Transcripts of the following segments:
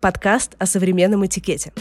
подкаст о современном этикете.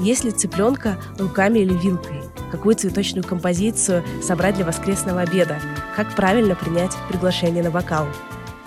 Если цыпленка руками или вилкой, какую цветочную композицию собрать для воскресного обеда, как правильно принять приглашение на бокал.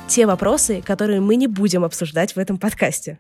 Те вопросы, которые мы не будем обсуждать в этом подкасте.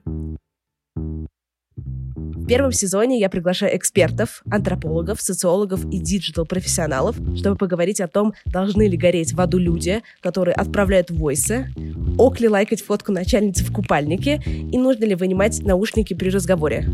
В первом сезоне я приглашаю экспертов, антропологов, социологов и диджитал-профессионалов, чтобы поговорить о том, должны ли гореть в аду люди, которые отправляют войсы, ок ли лайкать фотку начальницы в купальнике и нужно ли вынимать наушники при разговоре.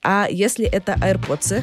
А если это AirPods?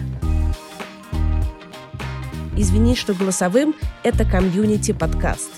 Извини, что голосовым — это комьюнити-подкаст.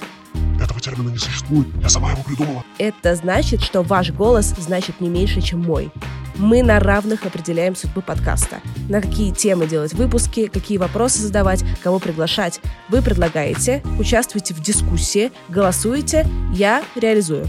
Этого термина не существует, я сама его придумала. Это значит, что ваш голос значит не меньше, чем мой. Мы на равных определяем судьбу подкаста. На какие темы делать выпуски, какие вопросы задавать, кого приглашать. Вы предлагаете, участвуйте в дискуссии, голосуете, я реализую.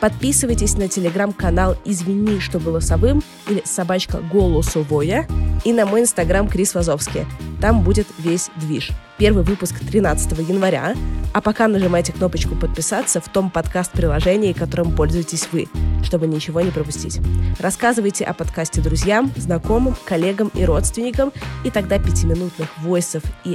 Подписывайтесь на телеграм-канал «Извини, что голосовым» или «Собачка голосовое» и на мой инстаграм Крис Вазовский. Там будет весь движ. Первый выпуск 13 января, а пока нажимайте кнопочку «Подписаться» в том подкаст-приложении, которым пользуетесь вы, чтобы ничего не пропустить. Рассказывайте о подкасте друзьям, знакомым, коллегам и родственникам, и тогда пятиминутных войсов и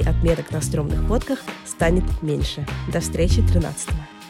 отметок на стрёмных фотках станет меньше. До встречи 13 -го.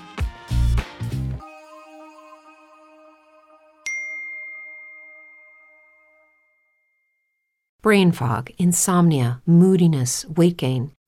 brain fog, insomnia, moodiness, weight gain.